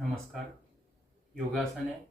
नमस्कार. योगासने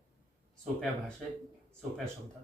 सोप्या भाषेत सोप्या शब्दात.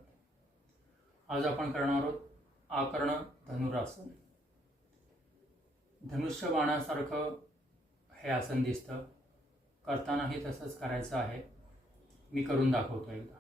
आज आपण करणार आहोत आकर्ण धनुरासन. धनुष्य बाणासारखं हे आसन दिसतं. करतानाही तसंच करायचं आहे. मी करून दाखवतो एकदा.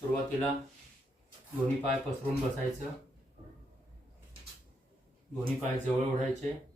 सुरुवातीला दोन्ही पाय पसरून बसायचं. दोन्ही पाय जवळ ओढायचे.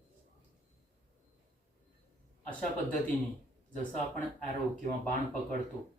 अशा पद्धतीने जसं आपण ॲरो किंवा बाण पकडतो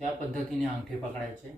त्या पद्धतीने अंगठे पकडायचे.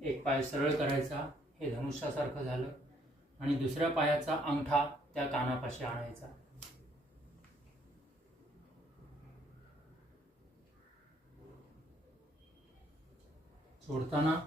एक पाय सरळ करायचा हे धनुष्यासारखं झालं. आणि दुसऱ्या पायाचा अंगठा त्या कानापाशी आणायचा. सोडताना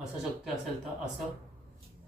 असं शक्य असेल तर असं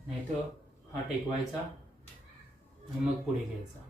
नाहीतर हा टेकवायचा आणि मग पुढे घ्यायचा.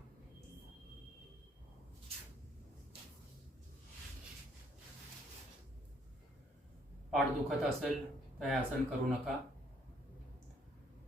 पाठ दुखत असेल तर हे आसन करू नका.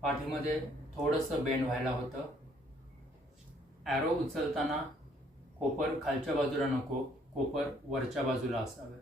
पाठीमध्ये थोडंसं बेंड व्हायला होतं. ॲरो उचलताना कोपर खालच्या बाजूला नको कोपर वरच्या बाजूला असावं.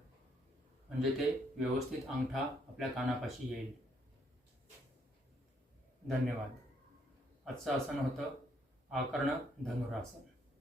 म्हणजे ते व्यवस्थित अंगठा आपल्या कानापाशी येईल. धन्यवाद. आजचं आसन होतं आकर्ण धनुरासन.